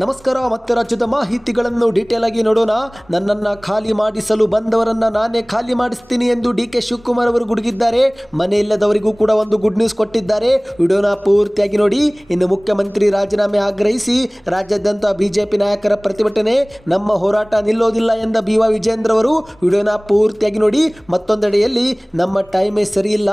ನಮಸ್ಕಾರ, ಮತ್ತೆ ರಾಜ್ಯದ ಮಾಹಿತಿಗಳನ್ನು ಡೀಟೇಲ್ ಆಗಿ ನೋಡೋಣ. ನನ್ನನ್ನು ಖಾಲಿ ಮಾಡಿಸಲು ಬಂದವರನ್ನ ನಾನೇ ಖಾಲಿ ಮಾಡಿಸ್ತೀನಿ ಎಂದು ಡಿ ಕೆ ಶಿವಕುಮಾರ್ ಅವರು ಗುಡುಗಿದ್ದಾರೆ. ಮನೆ ಇಲ್ಲದವರಿಗೂ ಕೂಡ ಒಂದು ಗುಡ್ ನ್ಯೂಸ್ ಕೊಟ್ಟಿದ್ದಾರೆ. ವಿಡಿಯೋನ ಪೂರ್ತಿಯಾಗಿ ನೋಡಿ. ಇನ್ನು ಮುಖ್ಯಮಂತ್ರಿ ರಾಜೀನಾಮೆ ಆಗ್ರಹಿಸಿ, ರಾಜ್ಯಾದ್ಯಂತ ಬಿಜೆಪಿ ನಾಯಕರ ಪ್ರತಿಭಟನೆ ನಮ್ಮ ಹೋರಾಟ ನಿಲ್ಲೋದಿಲ್ಲ ಎಂದ ಬಿ. ವಾ. ವಿಜೇಂದ್ರ ಅವರು ವಿಡಿಯೋನ ಪೂರ್ತಿಯಾಗಿ ನೋಡಿ. ಮತ್ತೊಂದೆಡೆಯಲ್ಲಿ, ನಮ್ಮ ಟೈಮೇ ಸರಿಯಿಲ್ಲ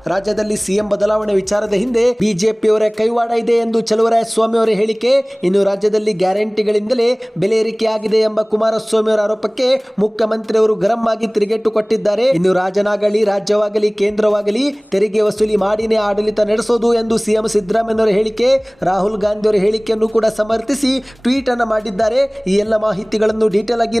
ರಾಜ್ಯದಲ್ಲಿ ಸಿಎಂ ಬದಲಾವಣೆ ವಿಚಾರದ ಹಿಂದೆ ಬಿಜೆಪಿಯವರ ಕೈವಾಡ ಇದೆ ಎಂದು ಚಲುವರಾಯ ಸ್ವಾಮಿ ಅವರ ಹೇಳಿಕೆ. ಇನ್ನು ರಾಜ್ಯದಲ್ಲಿ ಗ್ಯಾರಂಟಿಗಳಿಂದಲೇ ಬೆಲೆ ಏರಿಕೆಯಾಗಿದೆ ಎಂಬ ಕುಮಾರಸ್ವಾಮಿ ಅವರ ಆರೋಪಕ್ಕೆ ಮುಖ್ಯಮಂತ್ರಿಯವರು ಗರಂ ಆಗಿ ತಿರುಗೇಟು ಕೊಟ್ಟಿದ್ದಾರೆ. ಇನ್ನು ರಾಜನಾಗಲಿ, ರಾಜ್ಯವಾಗಲಿ, ಕೇಂದ್ರವಾಗಲಿ ತೆರಿಗೆ ವಸೂಲಿ ಮಾಡಿನೇ ಆಡಳಿತ ನಡೆಸೋದು ಎಂದು ಸಿಎಂ ಸಿದ್ದರಾಮಯ್ಯನವರ ಹೇಳಿಕೆ, ರಾಹುಲ್ ಗಾಂಧಿ ಅವರ ಹೇಳಿಕೆಯನ್ನು ಕೂಡ ಸಮರ್ಥಿಸಿ ಟ್ವೀಟ್ ಅನ್ನು ಮಾಡಿದ್ದಾರೆ. ಈ ಎಲ್ಲ ಮಾಹಿತಿಗಳನ್ನು ಡೀಟೇಲ್ ಆಗಿ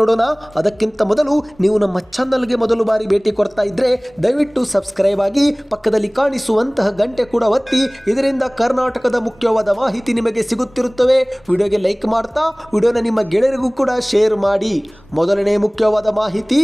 ನೋಡೋಣ. ಅದಕ್ಕಿಂತ ಮೊದಲು ನೀವು ನಮ್ಮ ಚಾನಲ್ಗೆ ಮೊದಲು ಬಾರಿ ಭೇಟಿ ಕೊಡ್ತಾ ಇದ್ರೆ ದಯವಿಟ್ಟು ಸಬ್ಸ್ಕ್ರೈಬ್ ಆಗಿ ಪಕ್ಕದಲ್ಲಿ ಕಾಣಿಸುವಂತಹ ಗಂಟೆ ಕೂಡ ಒತ್ತಿ. ಇದರಿಂದ ಕರ್ನಾಟಕದ ಮುಖ್ಯವಾದ ಮಾಹಿತಿ ನಿಮಗೆ ಸಿಗುತ್ತಿರುತ್ತವೆ. ವಿಡಿಯೋಗೆ ಲೈಕ್ ಮಾಡ್ತಾ ವಿಡಿಯೋನ ನಿಮ್ಮ ಗೆಳೆಯರಿಗೂ ಕೂಡ ಶೇರ್ ಮಾಡಿ. ಮೊದಲನೇ ಮುಖ್ಯವಾದ ಮಾಹಿತಿ,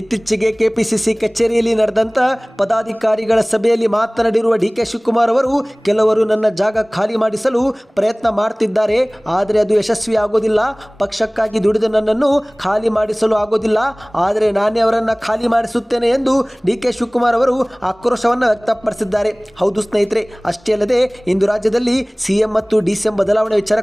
ಇತ್ತೀಚೆಗೆ ಕೆಪಿಸಿಸಿ ಕಚೇರಿಯಲ್ಲಿ ನಡೆದಂತ ಪದಾಧಿಕಾರಿಗಳ ಸಭೆಯಲ್ಲಿ ಮಾತನಾಡಿರುವ ಡಿ ಕೆ ಶಿವಕುಮಾರ್ ಅವರು, ಕೆಲವರು ನನ್ನ ಜಾಗ ಖಾಲಿ ಮಾಡಿಸಲು ಪ್ರಯತ್ನ ಮಾಡ್ತಿದ್ದಾರೆ, ಆದರೆ ಅದು ಯಶಸ್ವಿ ಆಗೋದಿಲ್ಲ. ಪಕ್ಷಕ್ಕಾಗಿ ದುಡಿದ ನನ್ನನ್ನು ಖಾಲಿ ಮಾಡಿಸಲು ಆಗೋದಿಲ್ಲ, ಆದರೆ ನಾನೇ ಅವರನ್ನು ಖಾಲಿ ಮಾಡಿಸುತ್ತೇನೆ ಎಂದು ಡಿ ಕೆ ಶಿವಕುಮಾರ್ ಅವರು ಆಕ್ರೋಶವನ್ನು ವ್ಯಕ್ತಪಡಿಸಿದ್ದಾರೆ. ಹೌದು ಸ್ನೇಹಿತರೆ, ಅಷ್ಟೇ ಅಲ್ಲದೆ ಇಂದು ರಾಜ್ಯದಲ್ಲಿ ಸಿಎಂ ಮತ್ತು ಡಿಸಿಎಂ ಬದಲಾವಣೆ ವಿಚಾರ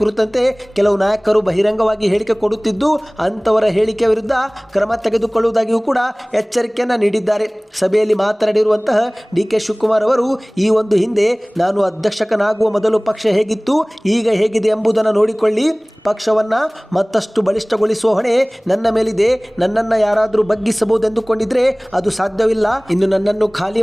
ಕುರಿತಂತೆ ಕೆಲವು ನಾಯಕರು ಬಹಿರಂಗವಾಗಿ ಹೇಳಿಕೆ ಕೊಡುತ್ತಿದ್ದು ಅಂತವರ ಹೇಳಿಕೆ ವಿರುದ್ಧ ಕ್ರಮ ತೆಗೆದುಕೊಳ್ಳುವುದಾಗಿಯೂ ಕೂಡ ಎಚ್ಚರಿಕೆಯನ್ನು ನೀಡಿದ್ದಾರೆ. ಸಭೆಯಲ್ಲಿ ಮಾತನಾಡಿರುವಂತಹ ಡಿ ಕೆ ಶಿವಕುಮಾರ್ ಅವರು, ಈ ಒಂದು ಹಿಂದೆ ನಾನು ಅಧ್ಯಕ್ಷಕನಾಗುವ ಮೊದಲು ಪಕ್ಷ ಹೇಗಿತ್ತು, ಈಗ ಹೇಗಿದೆ ಎಂಬುದನ್ನು ನೋಡಿಕೊಳ್ಳಿ. ಪಕ್ಷವನ್ನು ಮತ್ತಷ್ಟು ಬಲಿಷ್ಠಗೊಳಿಸುವ ಹೊಣೆ ನನ್ನ ಮೇಲಿದೆ. ನನ್ನನ್ನು ಯಾರಾದರೂ ಬಗ್ಗಿಸಬಹುದೆಂದುಕೊಂಡಿದ್ರೆ ಅದು ಸಾಧ್ಯವಿಲ್ಲ. ಇನ್ನು ನನ್ನನ್ನು ಖಾಲಿ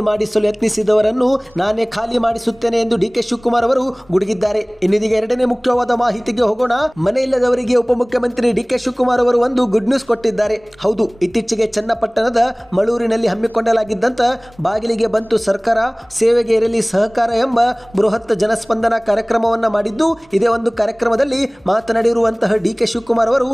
ಮಾಡಿಸಲು ಯತ್ನಿಸಿದವರನ್ನು ನಾನೇ ಖಾಲಿ ಮಾಡಿಸುತ್ತೇನೆ ಎಂದು ಡಿ ಕೆ ಶಿವಕುಮಾರ್ ಅವರು ಗುಡುಗಿದ್ದಾರೆ. ಇನ್ನಿದೀಗ ಎರಡನೇ ಮುಖ್ಯವಾದ ಮಾಹಿತಿಗೆ ಹೋಗೋಣ. ಮನೆ ಇಲ್ಲದವರಿಗೆ ಉಪಮುಖ್ಯಮಂತ್ರಿ ಡಿ ಕೆ ಶಿವಕುಮಾರ್ ಅವರು ಒಂದು ಗುಡ್ ನ್ಯೂಸ್ ಕೊಟ್ಟಿದ್ದಾರೆ. ಹೌದು, ಇತ್ತೀಚೆಗೆ ಚನ್ನಪಟ್ಟಣದ ಮಳೂರಿನಲ್ಲಿ ಹಮ್ಮಿಕೊಂಡಲಾಗಿದ್ದಂಥ ಬಾಗಿಲಿಗೆ ಬಂತು ಸರ್ಕಾರ, ಸೇವೆಗೆ ಇರಲಿ ಸಹಕಾರ ಎಂಬ ಬೃಹತ್ ಜನಸ್ಪಂದನ ಕಾರ್ಯಕ್ರಮವನ್ನು ಮಾಡಿದ್ದು, ಇದೇ ಒಂದು ಕಾರ್ಯಕ್ರಮದಲ್ಲಿ ಮಾತನಾಡಿರುವಂತಹ ಡಿ ಕೆ ಶಿವಕುಮಾರ್ ಅವರು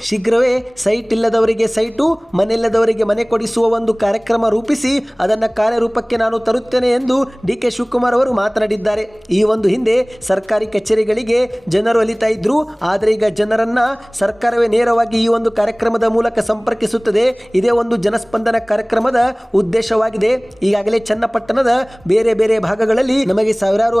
ಶೀಘ್ರವೇ ಸೈಟ್ ಇಲ್ಲದವರಿಗೆ ಸೈಟು ಮನೆ ಇಲ್ಲದವರಿಗೆ ಮನೆ ಕೊಡಿಸುವ ಒಂದು ಕಾರ್ಯಕ್ರಮ ರೂಪಿಸಿ ಅದನ್ನು ಕಾರ್ಯರೂಪಕ್ಕೆ ನಾನು ತರುತ್ತೇನೆ ಎಂದು ಡಿ ಕೆ ಶಿವಕುಮಾರ್ ಅವರು ಮಾತನಾಡಿದ್ದಾರೆ. ಈ ಒಂದು ಹಿಂದೆ ಸರ್ಕಾರಿ ಕಚೇರಿಗಳಿಗೆ ಜನರು ಅಲಿತಾ ಇದ್ರು, ಆದರೆ ಈಗ ಜನರನ್ನ ಸರ್ಕಾರವೇ ನೇರವಾಗಿ ಈ ಒಂದು ಕಾರ್ಯಕ್ರಮದ ಮೂಲಕ ಸಂಪರ್ಕಿಸುತ್ತದೆ. ಇದೇ ಒಂದು ಜನಸ್ಪಂದನ ಕಾರ್ಯಕ್ರಮದ ಉದ್ದೇಶವಾಗಿದೆ. ಈಗಾಗಲೇ ಚನ್ನಪಟ್ಟಣದ ಬೇರೆ ಬೇರೆ ಭಾಗಗಳಲ್ಲಿ ನಮಗೆ ಸಾವಿರಾರು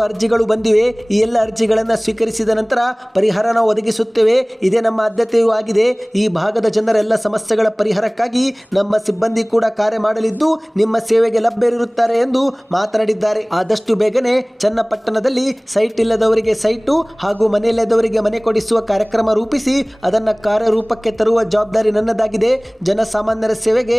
ಅರ್ಜಿಗಳು ಬಂದಿವೆ. ಈ ಎಲ್ಲ ಅರ್ಜಿಗಳನ್ನು ಸ್ವೀಕರಿಸಿದ ನಂತರ ಪರಿಹಾರ ನಾವು ಒದಗಿಸುತ್ತೇವೆ. ಇದೇ ನಮ್ಮ ಆದ್ಯತೆಯೂ ಆಗಿದೆ. ಈ ಭಾಗದ ಜನರ ಎಲ್ಲ ಸಮಸ್ಯೆಗಳ ಪರಿಹಾರಕ್ಕಾಗಿ ನಮ್ಮ ಸಿಬ್ಬಂದಿ ಕೂಡ ಕಾರ್ಯ ಮಾಡಲಿದ್ದು ನಿಮ್ಮ ಸೇವೆಗೆ ಲಭ್ಯವಿರುತ್ತಾರೆ ಎಂದು ಮಾತನಾಡಿದ್ದಾರೆ. ಆದಷ್ಟು ಬೇಗನೆ ಚನ್ನಪಟ್ಟಣದಲ್ಲಿ ಸೈಟ್ ಇಲ್ಲದವರಿಗೆ ಸೈಟು ಹಾಗೂ ಮನೆ ಇಲ್ಲದವರಿಗೆ ಮನೆ ಕೊಡಿಸುವ ಕಾರ್ಯಕ್ರಮ ರೂಪಿಸಿ ಅದನ್ನ ಕಾರ್ಯರೂಪಕ್ಕೆ ತರುವ ಜವಾಬ್ದಾರಿ ನನ್ನದಾಗಿದೆ. ಜನಸಾಮಾನ್ಯರ ಸೇವೆಗೆ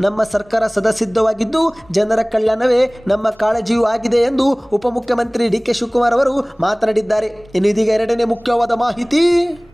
ನಮ್ಮ ಸರ್ಕಾರ ಸದಸಿದ್ಧವಾಗಿದ್ದು ಜನರ ಕಲ್ಯಾಣವೇ ನಮ್ಮ ಕಾಳಜಿಯೂ ಆಗಿದೆ ಎಂದು ಉಪಮುಖ್ಯಮಂತ್ರಿ ಡಿ ಕೆ ಶಿವಕುಮಾರ್ ಅವರು ಮಾತನಾಡಿದ್ದಾರೆ. ಇನ್ನು ಇದೀಗ ಎರಡನೇ ಮುಖ್ಯವಾದ ಮಾಹಿತಿ,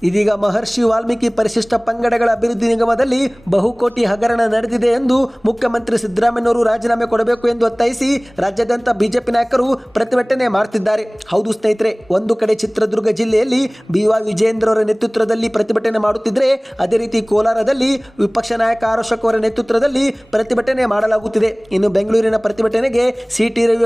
ಇದೀಗ ಮಹರ್ಷಿ ವಾಲ್ಮೀಕಿ ಪರಿಶಿಷ್ಟ ಪಂಗಡಗಳ ಅಭಿವೃದ್ಧಿ ನಿಗಮದಲ್ಲಿ ಬಹುಕೋಟಿ ಹಗರಣ ನಡೆದಿದೆ ಎಂದು ಮುಖ್ಯಮಂತ್ರಿ ಸಿದ್ದರಾಮಯ್ಯನವರು ರಾಜೀನಾಮೆ ಕೊಡಬೇಕು ಎಂದು ಒತ್ತಾಯಿಸಿ ರಾಜ್ಯಾದ್ಯಂತ ಬಿಜೆಪಿ ನಾಯಕರು ಪ್ರತಿಭಟನೆ ಮಾಡುತ್ತಿದ್ದಾರೆ ಹೌದು ಸ್ನೇಹಿತರೆ, ಒಂದು ಕಡೆ ಚಿತ್ರದುರ್ಗ ಜಿಲ್ಲೆಯಲ್ಲಿ ಬಿ ವಾ ವಿಜೇಂದ್ರ ಅವರ ನೇತೃತ್ವದಲ್ಲಿ ಪ್ರತಿಭಟನೆ ಮಾಡುತ್ತಿದ್ದರೆ ಅದೇ ರೀತಿ ಕೋಲಾರದಲ್ಲಿ ವಿಪಕ್ಷ ನಾಯಕ ಆರೋಶಕ್ ಅವರ ನೇತೃತ್ವದಲ್ಲಿ ಪ್ರತಿಭಟನೆ ಮಾಡಲಾಗುತ್ತಿದೆ. ಇನ್ನು ಬೆಂಗಳೂರಿನ ಪ್ರತಿಭಟನೆಗೆ ಸಿ ಟಿ ರವಿ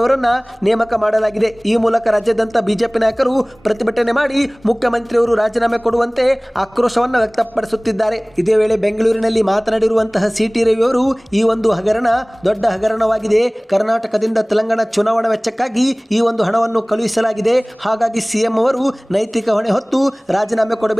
ಅವರನ್ನು ನೇಮಕ ಮಾಡಲಾಗಿದೆ. ಈ ಮೂಲಕ ರಾಜ್ಯಾದ್ಯಂತ ಬಿಜೆಪಿ ನಾಯಕರು ಪ್ರತಿಭಟನೆ ಮಾಡಿ ಮುಖ್ಯಮಂತ್ರಿಯವರು ರಾಜೀನಾಮೆ ಕೊಡುವಂತೆ ಆಕ್ರೋಶವನ್ನು ವ್ಯಕ್ತಪಡಿಸುತ್ತಿದ್ದಾರೆ. ಇದೇ ವೇಳೆ ಬೆಂಗಳೂರಿನಲ್ಲಿ ಮಾತನಾಡಿರುವಂತಹ ಸಿ ಟಿ ರವಿ ಅವರು ಈ ಒಂದು ಹಗರಣ ದೊಡ್ಡ ಹಗರಣವಾಗಿದೆ. ಕರ್ನಾಟಕದಿಂದ ತೆಲಂಗಾಣ ಚುನಾವಣಾ ವೆಚ್ಚಕ್ಕಾಗಿ ಈ ಒಂದು ಹಣವನ್ನು ಕಳುಹಿಸಲಾಗಿದೆ. ಹಾಗಾಗಿ ಸಿಎಂ ಅವರು ನೈತಿಕ ಹೊಣೆ ಹೊತ್ತು ರಾಜೀನಾಮೆ ಕೊಡಬೇಕು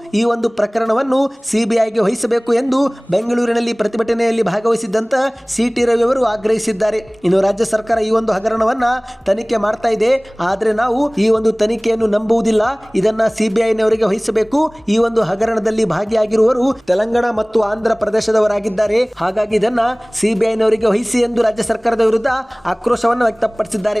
ಈ ಒಂದು ಪ್ರಕರಣವನ್ನು ಸಿಬಿಐಗೆ ವಹಿಸಬೇಕು ಎಂದು ಬೆಂಗಳೂರಿನಲ್ಲಿ ಪ್ರತಿಭಟನೆಯಲ್ಲಿ ಭಾಗವಹಿಸಿದ್ದಂತ ಸಿ ಟಿ ರವಿ ಅವರು ಆಗ್ರಹಿಸಿದ್ದಾರೆ. ಇನ್ನು ರಾಜ್ಯ ಸರ್ಕಾರ ಈ ಒಂದು ಹಗರಣವನ್ನ ತನಿಖೆ ಮಾಡ್ತಾ ಇದೆ. ಆದರೆ ನಾವು ಈ ಒಂದು ತನಿಖೆಯನ್ನು ನಂಬುವುದಿಲ್ಲ. ಇದನ್ನ ಸಿಬಿಐನವರಿಗೆ ವಹಿಸಬೇಕು. ಈ ಒಂದು ಹಗರಣದಲ್ಲಿ ಭಾಗಿಯಾಗಿರುವವರು ತೆಲಂಗಾಣ ಮತ್ತು ಆಂಧ್ರ ಪ್ರದೇಶದವರಾಗಿದ್ದಾರೆ. ಹಾಗಾಗಿ ಇದನ್ನ ಸಿಬಿಐನವರಿಗೆ ವಹಿಸಿ ಎಂದು ರಾಜ್ಯ ಸರ್ಕಾರದ ವಿರುದ್ಧ ಆಕ್ರೋಶವನ್ನು ವ್ಯಕ್ತಪಡಿಸಿದ್ದಾರೆ.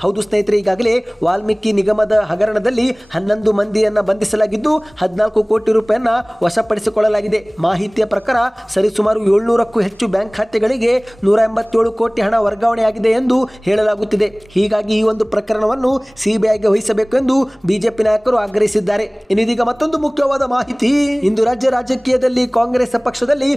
ಹೌದು ಸ್ನೇಹಿತರೆ, ಈಗಾಗಲೇ ವಾಲ್ಮೀಕಿ ನಿಗಮದ ಹಗರಣದಲ್ಲಿ ಹನ್ನೊಂದು ಮಂದಿಯನ್ನ ಬಂಧಿಸಲಾಗಿದ್ದು, ಹದಿನಾಲ್ಕು ಕೋಟಿ ರೂಪಾಯಿಯನ್ನ ವಶಪಡಿಸಿಕೊಳ್ಳಲಾಗಿದೆ. ಮಾಹಿತಿಯ ಪ್ರಕಾರ ಸರಿಸುಮಾರು ಏಳ್ನೂರಕ್ಕೂ ಹೆಚ್ಚು ಬ್ಯಾಂಕ್ ಖಾತೆಗಳಿಗೆ ನೂರ ಎಂಬತ್ತೇಳು ಕೋಟಿ ಹಣ ವರ್ಗಾವಣೆಯಾಗಿದೆ ಎಂದು ಹೇಳಲಾಗುತ್ತಿದೆ. ಹೀಗಾಗಿ ಈ ಒಂದು ಪ್ರಕರಣವನ್ನು ಸಿಬಿಐಗೆ ವಹಿಸಬೇಕು ಎಂದು ಬಿಜೆಪಿ ನಾಯಕರು ಆಗ್ರಹಿಸಿದ್ದಾರೆ. ಇನ್ನಿದೀಗ ಮತ್ತೊಂದು ಮುಖ್ಯವಾದ ಮಾಹಿತಿ. ಇಂದು ರಾಜ್ಯ ರಾಜಕೀಯದಲ್ಲಿ ಕಾಂಗ್ರೆಸ್ ಪಕ್ಷದಲ್ಲಿ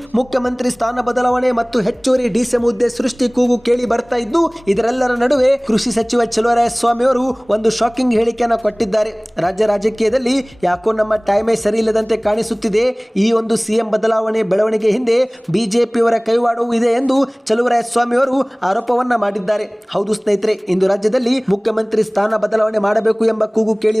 ಮುಖ್ಯಮಂತ್ರಿ ಸ್ಥಾನ ಬದಲಾವಣೆ ಮತ್ತು ಹೆಚ್ಚುವರಿ ಡಿಸಿಎಂ ಹುದ್ದೆ ಸೃಷ್ಟಿ ಕೂಗು ಕೇಳಿ ಬರ್ತಾ ಇದ್ದು, ಇದರೆಲ್ಲರ ನಡುವೆ ಕೃಷಿ ಸಚಿವ ಚಲುವರಾಯ ಸ್ವಾಮಿ ಅವರು ಒಂದು ಶಾಕಿಂಗ್ ಹೇಳಿಕೆಯನ್ನು ಕೊಟ್ಟಿದ್ದಾರೆ. ರಾಜ್ಯ ರಾಜಕೀಯದಲ್ಲಿ ಯಾಕೋ ನಮ್ಮ ಟೈಮೇ ಸರಿ ಇಲ್ಲದಂತೆ ಕಾಣಿಸುತ್ತಿದೆ. ಈ ಒಂದು ಸಿಎಂ ಬದಲಾವಣೆ ಬೆಳವಣಿಗೆ ಹಿಂದೆ ಬಿಜೆಪಿಯವರ ಕೈವಾಡವೂ ಇದೆ ಎಂದು ಚಲುವರಾಯಸ್ವಾಮಿ ಅವರು ಆರೋಪವನ್ನ ಮಾಡಿದ್ದಾರೆ. ಹೌದು ಸ್ನೇಹಿತರೆ, ಇಂದು ರಾಜ್ಯದಲ್ಲಿ ಮುಖ್ಯಮಂತ್ರಿ ಸ್ಥಾನ ಬದಲಾವಣೆ ಮಾಡಬೇಕು ಎಂಬ ಕೂಗು ಕೇಳಿ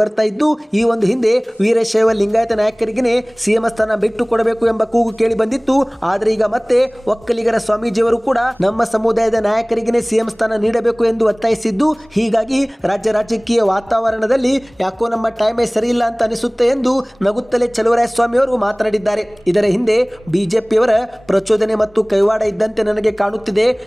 ಬರ್ತಾ ಇದ್ದು, ಈ ಒಂದು ಹಿಂದೆ ವೀರಶೈವ ಲಿಂಗಾಯತ ನಾಯಕರಿಗೆ ಸಿಎಂ ಸ್ಥಾನ ಬಿಟ್ಟು ಕೊಡಬೇಕು ಎಂಬ ಕೂಗು ಕೇಳಿ ಬಂದಿತ್ತು. ಆದರೆ ಈಗ ಮತ್ತೆ ಒಕ್ಕಲಿಗರ ಸ್ವಾಮೀಜಿಯವರು ಕೂಡ ನಮ್ಮ ಸಮುದಾಯದ ನಾಯಕರಿಗೆ ಸಿಎಂ ಸ್ಥಾನ ನೀಡಬೇಕು ಎಂದು ಒತ್ತಾಯಿಸಿದ್ದು, ಹೀಗಾಗಿ ರಾಜ್ಯ ರಾಜಕೀಯ ವಾತಾವರಣದಲ್ಲಿ ಯಾಕೋ ನಮ್ಮ ಟೈಮೇ ಸರಿ ಇಲ್ಲ ಅಂತ ಅನಿಸುತ್ತೆ ಎಂದು ನಗುತ್ತಲೇ ಚಲುವರಾಯಸ್ವಾಮಿ ಅವರು ಮಾತನಾಡಿದ್ದಾರೆ. ಇದರ ಹಿಂದೆ ಬಿಜೆಪಿಯವರ ಪ್ರಚೋದನೆ ಮತ್ತು ಕೈವಾಡ ಇದ್ದಂತೆ ನನಗೆ ಕಾಣುತ್ತಿದೆ.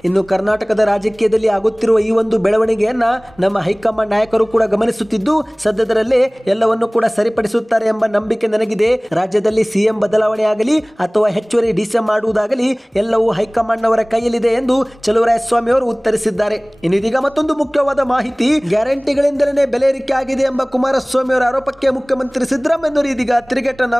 ಇನ್ನು ಕರ್ನಾಟಕದ ರಾಜಕೀಯದಲ್ಲಿ ಆಗುತ್ತಿರುವ ಈ ಒಂದು ಬೆಳವಣಿಗೆಯನ್ನ ನಮ್ಮ ಹೈಕಮಾಂಡ್ ನಾಯಕರು ಕೂಡ ಗಮನಿಸುತ್ತಿದ್ದು, ಸದ್ಯದರಲ್ಲೇ ಎಲ್ಲವನ್ನು ಕೂಡ ಸರಿಪಡಿಸುತ್ತಾರೆ ಎಂಬ ನಂಬಿಕೆ ನನಗಿದೆ. ರಾಜ್ಯದಲ್ಲಿ ಸಿಎಂ ಬದಲಾವಣೆ ಆಗಲಿ ಅಥವಾ ಹೆಚ್ಚುವರಿ ಡಿಸಿಎಂ ಮಾಡುವುದಾಗಲಿ ಎಲ್ಲವೂ ಹೈಕಮಾಂಡ್ ಅವರ ಕೈಯಲ್ಲಿದೆ ಎಂದು ಚಲುವರಾಯಸ್ವಾಮಿ ಅವರು ಉತ್ತರಿಸಿದ್ದಾರೆ. ಇನ್ನಿದೀಗ ಮತ್ತೊಂದು ಮುಖ್ಯವಾದ ಮಾಹಿತಿ, ಗ್ಯಾರಂಟಿಗಳಿಂದಲೇ ಬೆಲೆ ಏರಿಕೆ ಆಗಿದೆ ಎಂಬ ಕುಮಾರಸ್ವಾಮಿ ಅವರ ಆರೋಪಕ್ಕೆ ಮುಖ್ಯಮಂತ್ರಿ ಸಿದ್ದರಾಮಯ್ಯ ಇದೀಗ ತಿರುಗೇಟನ್ನ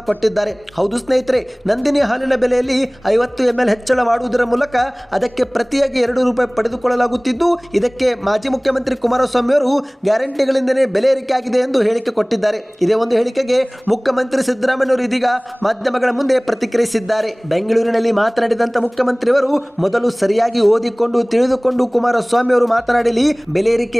ಕೊಟ್ಟಿದ್ದಾರೆ. ಹೌದು ಸ್ನೇಹಿತರೆ, ನಂದಿನಿ ಹಾಲಿನ ಬೆಲೆಯಲ್ಲಿ ಐವತ್ತು ಎಂ ಎಲ್ ಹೆಚ್ಚಳ ಮಾಡುವುದರ ಮೂಲಕ ಅದಕ್ಕೆ ಪ್ರತಿಯಾಗಿ ಎರಡು ರೂಪಾಯಿ ಪಡೆದುಕೊಳ್ಳಲಾಗುತ್ತಿದ್ದು, ಇದಕ್ಕೆ ಮಾಜಿ ಮುಖ್ಯಮಂತ್ರಿ ಕುಮಾರಸ್ವಾಮಿ ಅವರು ಗ್ಯಾರಂಟಿಗಳಿಂದಲೇ ಬೆಲೆ ಏರಿಕೆ ಎಂದು ಹೇಳಿಕೆ ಕೊಟ್ಟಿದ್ದಾರೆ. ಇದೇ ಒಂದು ಹೇಳಿಕೆಗೆ ಮುಖ್ಯಮಂತ್ರಿ ಸಿದ್ದರಾಮಯ್ಯವರು ಇದೀಗ ಮಾಧ್ಯಮಗಳ ಮುಂದೆ ಪ್ರತಿಕ್ರಿಯಿಸಿದ್ದಾರೆ. ಬೆಂಗಳೂರಿನಲ್ಲಿ ಮಾತನಾಡಿದಂತ ಮುಖ್ಯಮಂತ್ರಿಯವರು ಮೊದಲು ಸರಿಯಾಗಿ ಓದಿಕೊಂಡು ತಿಳಿದುಕೊಂಡು ಕುಮಾರಸ್ವಾಮಿ ಅವರು ಮಾತನಾಡಲಿ, ಬೆಲೆ ಏರಿಕೆ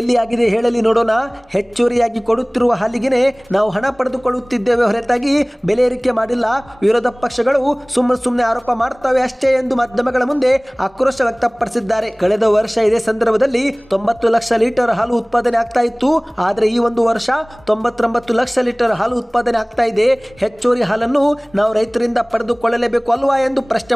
ಎಲ್ಲಿ ಆಗಿದೆ ಹೇಳಲಿ ನೋಡೋಣ. ಹೆಚ್ಚುವರಿಯಾಗಿ ಕೊಡುತ್ತಿರುವ ಹಾಲಿಗೆನೆ ನಾವು ಹಣ ಪಡೆದುಕೊಳ್ಳುತ್ತಿದ್ದೇವೆ ಹೊರತಾಗಿ ಬೆಲೆ ಏರಿಕೆ ಮಾಡಿಲ್ಲ. ವಿರೋಧ ಪಕ್ಷಗಳು ಸುಮ್ಮನೆ ಸುಮ್ಮನೆ ಆರೋಪ ಮಾಡ್ತವೆ ಅಷ್ಟೇ ಎಂದು ಮಾಧ್ಯಮಗಳ ಮುಂದೆ ಆಕ್ರೋಶ ವ್ಯಕ್ತಪಡಿಸಿದ್ದಾರೆ. ಕಳೆದ ವರ್ಷ ಇದೇ ಸಂದರ್ಭದಲ್ಲಿ ತೊಂಬತ್ತು ಲಕ್ಷ ಲೀಟರ್ ಹಾಲು ಉತ್ಪಾದನೆ ಆಗ್ತಾ ಇತ್ತು. ಆದರೆ ಈ ಒಂದು ವರ್ಷ ತೊಂಬತ್ತೊಂಬತ್ತು ಲಕ್ಷ ಲೀಟರ್ ಹಾಲು ಉತ್ಪಾದನೆ ಆಗ್ತಾ ಇದೆ. ಹೆಚ್ಚುವರಿ ಹಾಲನ್ನು ನಾವು ರೈತರಿಂದ ಪಡೆದುಕೊಳ್ಳಲೇಬೇಕು ಅಲ್ವಾ ಎಂದು ಪ್ರಶ್ನೆ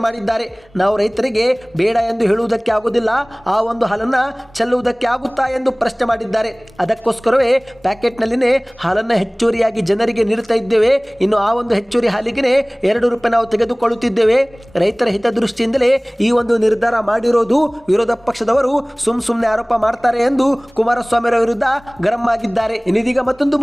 ಮಾಡಿದ್ದಾರೆ. ನಾವು ರೈತರಿಗೆ ಬೇಡ ಎಂದು ಹೇಳುವುದಕ್ಕೆ ಆಗುವುದಿಲ್ಲ. ಆ ಒಂದು ಹಾಲನ್ನ ಚೆಲ್ಲುವುದಕ್ಕೆ ಆಗುತ್ತಾ ಎಂದು ಪ್ರಶ್ನೆ ಮಾಡಿದ್ದಾರೆ. ಅದಕ್ಕೋಸ್ಕರವೇ ಪ್ಯಾಕೆಟ್ನಲ್ಲಿನೇ ಹಾಲನ್ನು ಹೆಚ್ಚುವರಿಯಾಗಿ ಜನರಿಗೆ ನೀಡುತ್ತಾ ಇದ್ದೇವೆ. ಇನ್ನು ಆ ಒಂದು ಹೆಚ್ಚುವರಿ ಹಾಲಿಗೆ ಎರಡು ರೂಪಾಯಿ ನಾವು ತೆಗೆದುಕೊಳ್ಳುತ್ತಿದ್ದೇವೆ. ರೈತರ ಹಿತದೃಷ್ಟಿಯಿಂದಲೇ ಈ ಒಂದು ನಿರ್ಧಾರ ಮಾಡಿರೋದು ವಿರೋಧ ಪಕ್ಷದವರು ಸುಮ್ ಸುಮ್ಮನೆ ಆರೋಪ ಮಾಡ್ತಾರೆ ಎಂದು ಕುಮಾರಸ್ವಾಮಿಯವರ ವಿರುದ್ಧ ಗರಂ ಆಗಿದ್ದಾರೆ. ಇನ್ನಿದೀಗ ಮತ್ತೊಂದು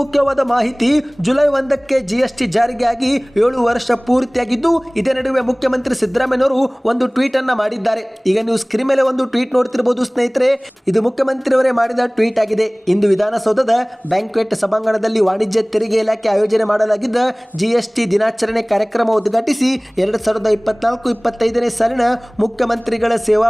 ಮುಖ್ಯವಾದ ಮಾಹಿತಿ, ಜುಲೈ ಒಂದಕ್ಕೆ ಜಿಎಸ್ಟಿ ಜಾರಿಗೆ ಆಗಿ ಏಳು ವರ್ಷ ಪೂರ್ತಿಯಾಗಿದ್ದು, ಇದೇ ನಡುವೆ ಮುಖ್ಯಮಂತ್ರಿ ಸಿದ್ದರಾಮಯ್ಯವರು ಒಂದು ಟ್ವೀಟ್ ಅನ್ನ ಮಾಡಿದ್ದಾರೆ. ಈಗ ನೀವು ಸ್ಕ್ರೀನ್ ಮೇಲೆ ಒಂದು ಟ್ವೀಟ್ ನೋಡ್ತಿರಬಹುದು ಸ್ನೇಹಿತರೆ. ಇದು ಮುಖ್ಯಮಂತ್ರಿಯವರೇ ಮಾಡಿದ ಟ್ವೀಟ್ ಆಗಿದೆ. ಇಂದು ವಿಧಾನಸೌಧದ ಬ್ಯಾಂಕ್ವೆಟ್ ಸಭಾಂಗಣದಲ್ಲಿ ವಾಣಿಜ್ಯ ತೆರಿಗೆ ಇಲಾಖೆ ಆಯೋಜನೆ ಮಾಡಲಾಗಿದ್ದ ಜಿಎಸ್ಟಿ ದಿನಾಚರಣೆ ಕಾರ್ಯಕ್ರಮ ಉದ್ಘಾಟಿಸಿ ಎರಡು ಸಾವಿರದ ಇಪ್ಪತ್ನಾಲ್ಕು, ಇಪ್ಪತ್ತೈದನೇ ಸಾಲಿನ ಮುಖ್ಯಮಂತ್ರಿಗಳ ಸೇವಾ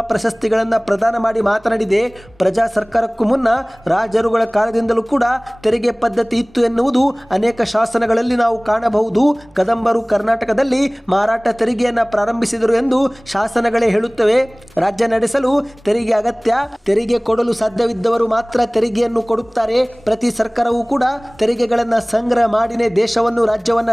ಪ್ರಶಸ್ತಿಗಳನ್ನು ಪ್ರದಾನ ಮಾಡಿ ಮಾತನಾಡಿದೆ. ಪ್ರಜಾ ಸರ್ಕಾರಕ್ಕೂ ಮುನ್ನ ರಾಜರುಗಳ ಕಾಲದಿಂದಲೂ ಕೂಡ ತೆರಿಗೆ ಪದ್ಧತಿ ಇತ್ತು ಎನ್ನುವುದು ಅನೇಕ ಶಾಸನಗಳಲ್ಲಿ ನಾವು ಕಾಣಬಹುದು. ಕದಂಬರು ಕರ್ನಾಟಕದಲ್ಲಿ ಮಾರಾಟ ತೆರಿಗೆಯನ್ನು ಪ್ರಾರಂಭಿಸಿದರು ಎಂದು ಶಾಸನಗಳೇ ಹೇಳುತ್ತವೆ. ರಾಜ್ಯ ನಡೆಸಲು ತೆರಿಗೆ ಅಗತ್ಯ, ತೆರಿಗೆ ಕೊಡಲು ಸಾಧ್ಯವಿದ್ದವರು ಮಾತ್ರ ತೆರಿಗೆಯನ್ನು ಕೊಡುತ್ತಾರೆ. ಪ್ರತಿ ಸರ್ಕಾರವೂ ಕೂಡ ತೆರಿಗೆಗಳನ್ನು ಸಂಗ್ರಹ ಮಾಡಿನೇ ದೇಶವನ್ನು, ರಾಜ್ಯವನ್ನ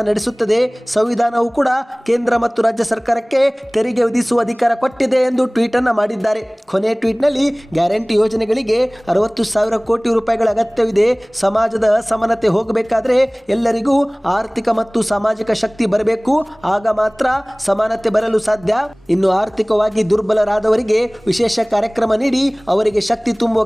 ನಡೆಸುತ್ತದೆ. ಸಂವಿಧಾನವು ಕೂಡ ಕೇಂದ್ರ ಮತ್ತು ರಾಜ್ಯ ಸರ್ಕಾರಕ್ಕೆ ತೆರಿಗೆ ವಿಧಿಸುವ ಅಧಿಕಾರ ಕೊಟ್ಟಿದೆ ಎಂದು ಟ್ವೀಟ್ ಅನ್ನು ಮಾಡಿದ್ದಾರೆ. ಕೊನೆ ಟ್ವೀಟ್ನಲ್ಲಿ ಗ್ಯಾರಂಟಿ ಯೋಜನೆಗಳಿಗೆ ಅರವತ್ತು ಸಾವಿರ ಕೋಟಿ ರೂಪಾಯಿಗಳ ಅಗತ್ಯವಿದೆ. ಸಮಾಜದ ಅಸಮಾನತೆ ಹೋಗಬೇಕಾದ್ರೆ ಎಲ್ಲರಿಗೂ ಆರ್ಥಿಕ ಮತ್ತು ಸಾಮಾಜಿಕ ಶಕ್ತಿ ಬರಬೇಕು. ಆಗ ಮಾತ್ರ ಸಮಾನತೆ ಬರಲು ಸಾಧ್ಯ. ಇನ್ನು ಆರ್ಥಿಕವಾಗಿ ದುರ್ಬಲರಾದವರಿಗೆ ವಿಶೇಷ ಕಾರ್ಯಕ್ರಮ ನೀಡಿ ಅವರಿಗೆ ಶಕ್ತಿ ತುಂಬುವ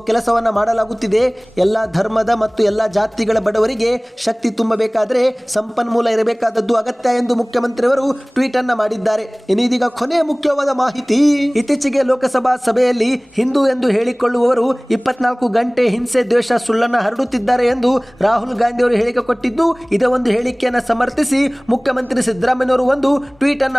ಕೆಲಸವನ್ನು ಮಾಡಲಾಗುತ್ತಿದೆ. ಎಲ್ಲ ಧರ್ಮದ ಮತ್ತು ಎಲ್ಲ ಜಾತಿಗಳ ಬಡವರಿಗೆ ಶಕ್ತಿ ತುಂಬಬೇಕಾದ್ರೆ ಸಂಪನ್ಮೂಲ ಇರಬೇಕಾದದ್ದು ಅಗತ್ಯ ಎಂದು ಮುಖ್ಯಮಂತ್ರಿಯವರು ಟ್ವೀಟ್ ಅನ್ನ ಮಾಡಿದ್ದಾರೆ. ಇನ್ನೀದೀಗ ಕೊನೆಯ ಮುಖ್ಯವಾದ ಮಾಹಿತಿ, ಇತ್ತೀಚೆಗೆ ಲೋಕಸಭಾ ಸಭೆಯಲ್ಲಿ ಹಿಂದೂ ಎಂದು ಹೇಳಿಕೊಳ್ಳುವವರು ಇಪ್ಪತ್ನಾಲ್ಕು ಗಂಟೆ ಹಿಂಸೆ ದ್ವೇಷ ಸುಳ್ಳನ್ನು ಹರಡುತ್ತಿದ್ದಾರೆ ಎಂದು ರಾಹುಲ್ ಗಾಂಧಿ ಅವರು ಹೇಳಿಕೆ ಕೊಟ್ಟಿದ್ದು, ಇದೇ ಒಂದು ಹೇಳಿಕೆಯನ್ನು ಸಮರ್ಥಿಸಿ ಮುಖ್ಯಮಂತ್ರಿ ಸಿದ್ದರಾಮಯ್ಯವರು ಒಂದು ಟ್ವೀಟ್ ಅನ್ನ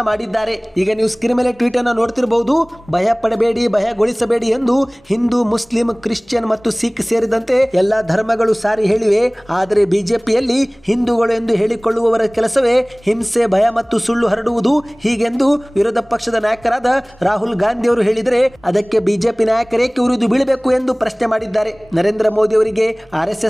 ಮಾಡಿದ್ದಾರೆ. ಈಗ ನೀವು ಸ್ಕ್ರೀನ್ ಮೇಲೆ ಟ್ವೀಟ್ ಅನ್ನು ನೋಡ್ತಿರಬಹುದು ಭಯ ಪಡಬೇಡಿ, ಭಯಗೊಳಿಸಬೇಡಿ ಎಂದು ಹಿಂದೂ, ಮುಸ್ಲಿಂ, ಕ್ರಿಶ್ಚಿಯನ್ ಮತ್ತು ಸಿಖ್ ಸೇರಿದಂತೆ ಎಲ್ಲಾ ಧರ್ಮಗಳು ಸಾರಿ ಹೇಳಿವೆ. ಆದರೆ ಬಿಜೆಪಿಯಲ್ಲಿ ಹಿಂದೂಗಳು ಎಂದು ಹೇಳಿಕೊಳ್ಳುವವರ ಕೆಲಸವೇ ಹಿಂಸೆ, ಭಯ ಮತ್ತು ಸುಳ್ಳು ಹರಡುವುದು. ಹೀಗೆಂದು ವಿರೋಧ ಪಕ್ಷದ ನಾಯಕರಾದ ರಾಹುಲ್ ಗಾಂಧಿ ಅವರು ಹೇಳಿದರೆ, ಅದಕ್ಕೆ ಬಿಜೆಪಿ ನಾಯಕರೇಕೆ ಉರಿದು ಬೀಳಬೇಕು ಎಂದು ಪ್ರಶ್ನೆ ಮಾಡಿದ್ದಾರೆ. ನರೇಂದ್ರ ಮೋದಿ ಅವರಿಗೆ, ಆರ್ ಎಸ್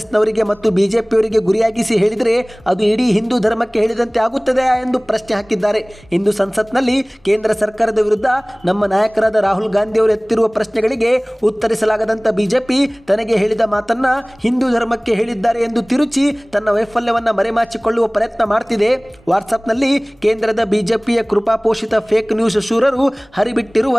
ಮತ್ತು ಬಿಜೆಪಿಯವರಿಗೆ ಗುರಿಯಾಗಿಸಿ ಹೇಳಿದರೆ, ಅದು ಇಡೀ ಹಿಂದೂ ಧರ್ಮಕ್ಕೆ ಹೇಳಿದಂತೆ ಆಗುತ್ತದೆ ಎಂದು ಪ್ರಶ್ನೆ ಹಾಕಿದ್ದಾರೆ. ಇಂದು ಸಂಸತ್ನಲ್ಲಿ ಕೇಂದ್ರ ಸರ್ಕಾರದ ವಿರುದ್ಧ ನಮ್ಮ ನಾಯಕರಾದ ರಾಹುಲ್ ಗಾಂಧಿ ಅವರು ಎತ್ತಿರುವ ಪ್ರಶ್ನೆಗಳಿಗೆ ಉತ್ತರಿಸಲಾಗದಂತ ಬಿಜೆಪಿ ತನಗೆ ಹೇಳಿದ ಮಾತನ್ನ ಹಿಂದೂ ಧರ್ಮಕ್ಕೆ ಹೇಳಿದ್ದಾರೆ ಎಂದು ತಿರುಚಿ ತನ್ನ ವೈಫಲ್ಯವನ್ನ ಮರೆಮಾಚಿಕೊಳ್ಳುವ ಪ್ರಯತ್ನ ಮಾಡ್ತಿದೆ ವಾಟ್ಸಪ್ನಲ್ಲಿ ಕೇಂದ್ರದ ಬಿಜೆಪಿಯ ಕೃಪಾಪೋಷಿತ ಫೇಕ್ ನ್ಯೂಸ್ ಶೂರರು ಹರಿಬಿಟ್ಟಿರುವ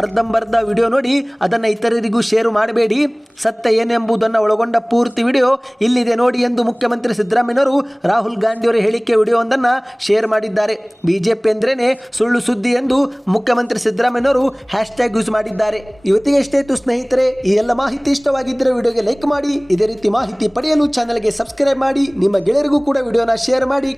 ಅರ್ಧಂಬರ್ಧ ವಿಡಿಯೋ ನೋಡಿ, ಅದನ್ನು ಇತರರಿಗೂ ಶೇರ್ ಮಾಡಬೇಡಿ. ಸತ್ಯ ಏನೆಂಬುದನ್ನು ಒಳಗೊಂಡ ಪೂರ್ತಿ ವಿಡಿಯೋ ಇಲ್ಲಿದೆ ನೋಡಿ ಎಂದು ಮುಖ್ಯಮಂತ್ರಿ ಸಿದ್ದರಾಮಯ್ಯನವರು ರಾಹುಲ್ ಗಾಂಧಿಯವರ ಹೇಳಿಕೆ ವಿಡಿಯೋವೊಂದನ್ನು ಶೇರ್ ಮಾಡಿದ್ದಾರೆ. ಬಿಜೆಪಿ ಅಂದ್ರೇನೆ ಸುಳ್ಳು ಸುದ್ದಿ ಎಂದು ಮುಖ್ಯಮಂತ್ರಿ ಸಿದ್ದರಾಮಯ್ಯನವರು ಹ್ಯಾಶ್ ಟ್ಯಾಗ್ ಯೂಸ್ ಮಾಡಿದ್ದಾರೆ. ಇವತ್ತಿಗೆ ಎಷ್ಟೇ ಸ್ನೇಹಿತರೆ, ಈ ಎಲ್ಲ ಮಾಹಿತಿ ಇಷ್ಟವಾಗಿದ್ದರೆ ವಿಡಿಯೋಗೆ ಲೈಕ್ ಮಾಡಿ, ಇದೇ ರೀತಿ ಮಾಹಿತಿ ಪಡೆಯಲು ಚಾನಲ್ಗೆ ಸಬ್ಸ್ಕ್ರೈಬ್ ಮಾಡಿ, ನಿಮ್ಮ ಗೆಳೆಯರಿಗೂ ಕೂಡ ವಿಡಿಯೋನ ಶೇರ್ ಮಾಡಿ,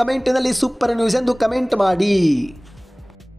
ಕಮೆಂಟ್ ಕಮೆಂಟಿನಲ್ಲಿ ಸೂಪರ್ ನ್ಯೂಸ್ ಎಂದು ಕಮೆಂಟ್ ಮಾಡಿ.